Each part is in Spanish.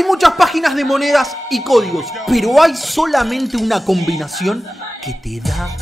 Hay muchas páginas de monedas y códigos, pero hay solamente una combinación que te da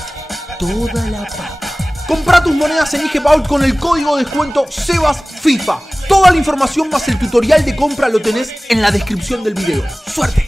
toda la papa. Compra tus monedas en IGPAUL con el código de descuento SEBASFIFA. Toda la información más el tutorial de compra lo tenés en la descripción del video. ¡Suerte!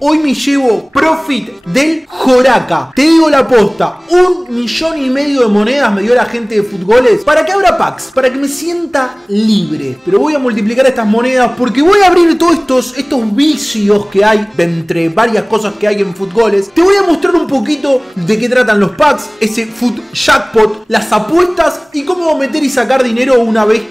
Hoy me llevo profit del Joraca. Te digo la posta, un millón y medio de monedas me dio la gente de Futboles para que abra packs, para que me sienta libre. Pero voy a multiplicar estas monedas porque voy a abrir todos estos, estos vicios que hay entre varias cosas que hay en Futboles. Te voy a mostrar un poquito de qué tratan los packs, ese Foot Jackpot, las apuestas y cómo meter y sacar dinero una vez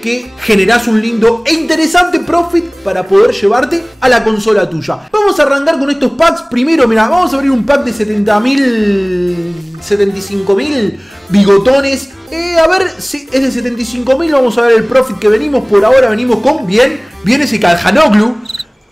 que generas un lindo e interesante profit para poder llevarte a la consola tuya. Vamos a arrancar con estos packs. Primero, mira, vamos a abrir un pack de 70.000, 75.000 bigotones. Eh, a ver, si es de 75.000, vamos a ver el profit que venimos. Por ahora venimos con, bien, viene ese Caljanoglu.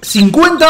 50.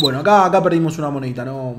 Bueno, acá, acá perdimos una monedita, ¿no?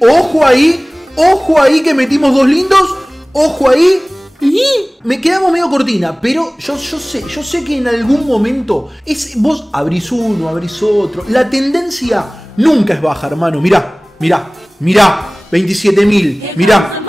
Ojo ahí, ojo ahí que metimos dos lindos. Ojo ahí, y me quedamos medio cortina, pero yo, yo sé, yo sé que en algún momento es, vos abrís uno, abrís otro. La tendencia nunca es baja, hermano. Mirá, mirá, mirá. 27.000, mirá.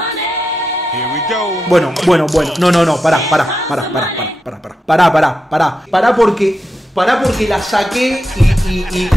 Bueno, bueno, bueno. No, no, no, pará, pará, pará, pará, pará, pará, pará, pará, pará, pará, porque, pará porque la saqué y, y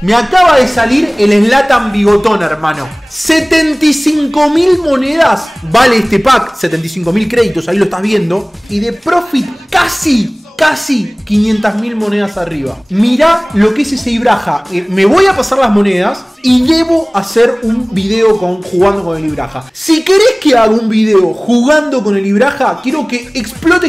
me acaba de salir el Slatan Bigotón, hermano. 75 mil monedas vale este pack. 75 mil créditos, ahí lo estás viendo. Y de profit casi, casi 500 mil monedas arriba. Mirá lo que es ese Ibraja. Eh, me voy a pasar las monedas y debo hacer un video con, jugando con el Ibraja. Si querés que haga un video jugando con el Ibraja, quiero que explote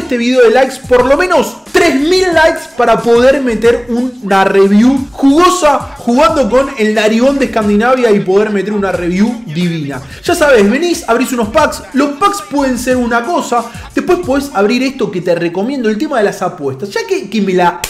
este video de likes, por lo menos 3000 likes para poder meter una review jugosa jugando con el narigón de Escandinavia y poder meter una review divina. Ya sabes, venís, abrís unos packs, los packs pueden ser una cosa, después puedes abrir esto que te recomiendo, el tema de las apuestas, ya que, que me la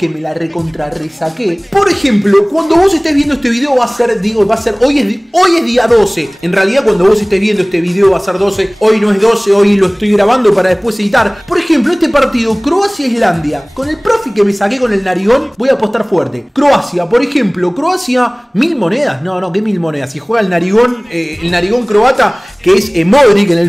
que me la recontra resaqué. Por ejemplo, cuando vos estés viendo este video va a ser, digo, va a ser, hoy es, hoy es día 12. En realidad cuando vos estés viendo este video va a ser 12. Hoy no es 12, hoy lo estoy grabando para después editar. Por ejemplo, este partido, Croacia-Islandia. Con el profi que me saqué con el narigón, voy a apostar fuerte. Croacia, por ejemplo, Croacia, mil monedas. No, no, ¿qué mil monedas? Si juega el narigón, eh, el narigón croata, que es eh, Modric en el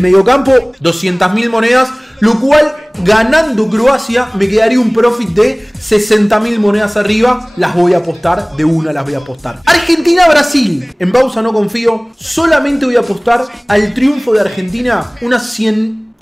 mediocampo, 200 mil monedas. Lo cual, ganando Croacia, me quedaría un profit de 60.000 monedas arriba. Las voy a apostar, de una las voy a apostar. Argentina-Brasil. En pausa no confío. Solamente voy a apostar al triunfo de Argentina unas 100...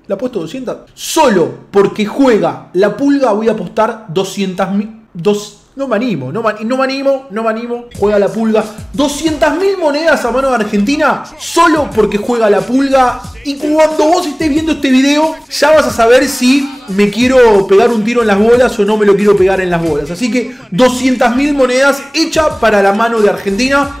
¿La apuesto 200? Solo porque juega la pulga voy a apostar 200.000... No me animo, no me, no me animo, no me animo. Juega la pulga. 200.000 monedas a mano de Argentina solo porque juega la pulga. Y cuando vos estés viendo este video, ya vas a saber si me quiero pegar un tiro en las bolas o no me lo quiero pegar en las bolas. Así que 200.000 monedas hecha para la mano de Argentina.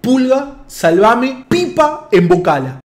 Pulga, salvame, pipa en bocala.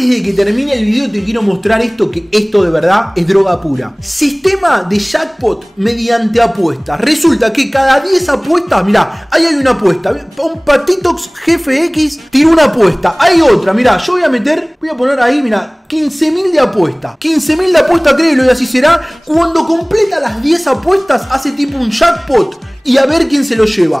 Antes de que termine el video te quiero mostrar esto, que esto de verdad es droga pura. Sistema de jackpot mediante apuestas. Resulta que cada 10 apuestas, mira, ahí hay una apuesta. Un Patitox Jefe X tiró una apuesta. Hay otra, mira, yo voy a meter, voy a poner ahí, mira, 15.000 de apuesta. 15.000 de apuesta, créelo, y así será. Cuando completa las 10 apuestas, hace tipo un jackpot. Y a ver quién se lo lleva.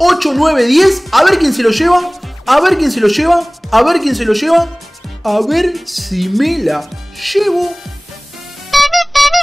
8, 9, 10. A ver quién se lo lleva. A ver quién se lo lleva. A ver quién se lo lleva. A ver si me la llevo.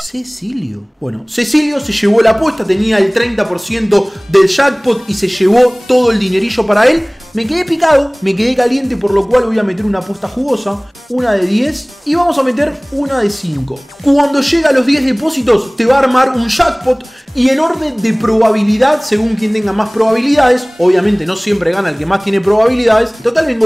Cecilio. Bueno, Cecilio se llevó la apuesta, tenía el 30% del jackpot y se llevó todo el dinerillo para él. Me quedé picado, me quedé caliente, por lo cual voy a meter una apuesta jugosa, una de 10 y vamos a meter una de 5. Cuando llega a los 10 depósitos te va a armar un jackpot y en orden de probabilidad, según quien tenga más probabilidades, obviamente no siempre gana el que más tiene probabilidades. Total vengo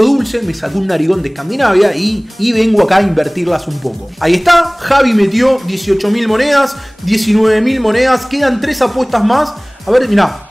dulce, me sacó un narigón de Escandinavia y, y vengo acá a invertirlas un poco. Ahí está, Javi metió 18.000 monedas, 19.000 monedas, quedan 3 apuestas más. A ver, mirá,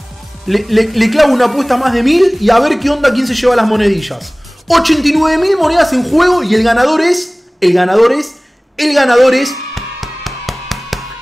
le, clavo una apuesta más de 1000 y a ver qué onda quién se lleva las monedillas. 89.000 monedas en juego y el ganador es. El ganador es. El ganador es.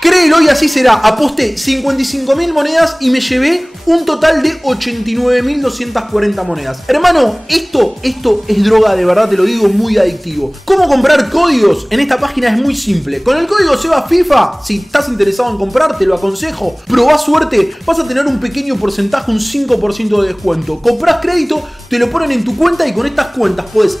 Créelo y así será. Aposté 55.000 monedas y me llevé un total de 89.240 monedas. Hermano, esto, esto es droga, de verdad te lo digo, muy adictivo. ¿Cómo comprar códigos? En esta página es muy simple. Con el código SEBA FIFA, si estás interesado en comprar, te lo aconsejo. Probá suerte, vas a tener un pequeño porcentaje, un 5% de descuento. Comprás crédito, te lo ponen en tu cuenta y con estas cuentas puedes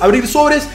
abrir sobres,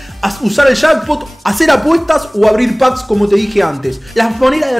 usar el jackpot, hacer apuestas o abrir packs como te dije antes. La manera de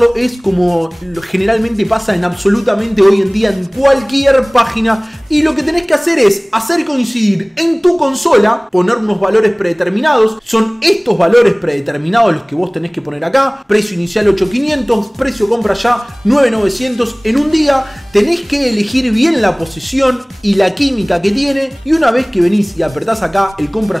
es como generalmente pasa en absolutamente hoy en día en cualquier página. Y lo que tenés que hacer es hacer coincidir en tu consola, poner unos valores predeterminados, son estos valores predeterminados los que vos tenés que poner acá, precio inicial 8500, precio compra ya 9900 en un día, tenés que elegir bien la posición y la química que tiene. Y una vez que venís y apretás acá el compra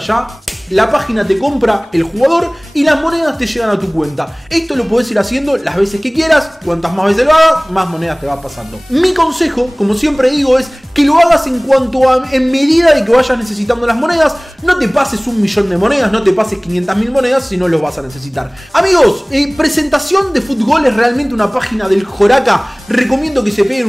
ya, la página te compra el jugador y las monedas te llegan a tu cuenta. Esto lo puedes ir haciendo las veces que quieras, cuantas más veces lo hagas, más monedas te va pasando. Mi consejo, como siempre digo, es que lo hagas en cuanto a, en medida de que vayas necesitando las monedas, no te pases un millón de monedas, no te pases 500 mil monedas si no lo vas a necesitar. Amigos, eh, presentación de fútbol es realmente una página del Joraca, recomiendo que se peguen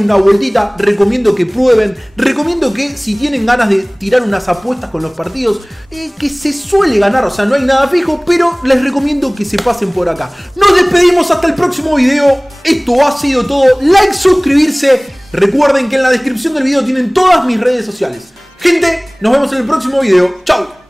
una vueltita, recomiendo que prueben, recomiendo que si tienen ganas de tirar unas apuestas con los partidos, eh, que se suele ganar, o sea, no hay nada fijo, pero les recomiendo que se pasen por acá. Nos despedimos hasta el próximo video. Esto ha sido todo. Like, suscribirse. Recuerden que en la descripción del video tienen todas mis redes sociales. Gente, nos vemos en el próximo video. Chao.